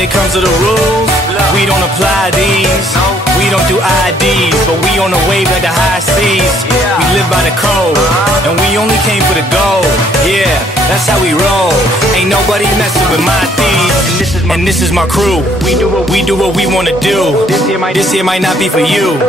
When it comes to the rules, we don't apply these. We don't do IDs, but we on the wave like the high seas. We live by the code, and we only came for the gold. Yeah, that's how we roll. Ain't nobody messing with my thieves. And this is my crew. We do what we do what we wanna do. This here might not be for you.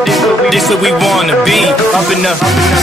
This what we wanna be. Up in the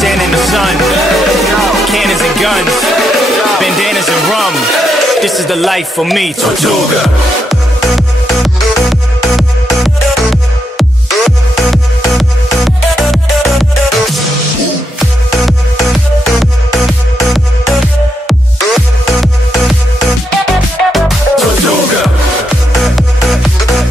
sand in the sun. Cannons and guns. Bandanas and rum. This is the life for me. Tortuga.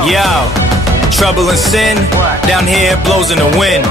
Yo, trouble and sin, down here it blows in the wind.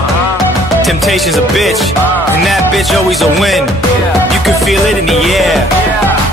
Temptation's a bitch, and that bitch always a win. You can feel it in the air.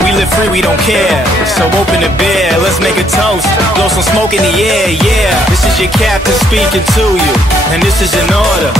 We live free, we don't care. So open the beer, let's make a toast. Blow some smoke in the air, yeah. This is your captain speaking to you, and this is an order.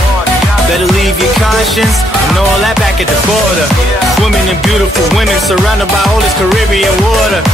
Better leave your conscience and all that back at the border. Swimming in beautiful women surrounded by all this Caribbean water.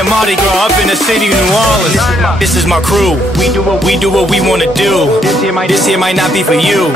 Man, we party harder than Mardi Gras up in the city of New Orleans. This is my crew. We do what we do what we wanna do. This here might not be for you.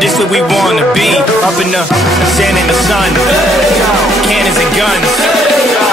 This is what we wanna be. Up in the sand in the sun. Cannons and guns.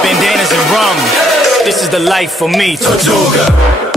Bandanas and rum. This is the life for me, Tortuga.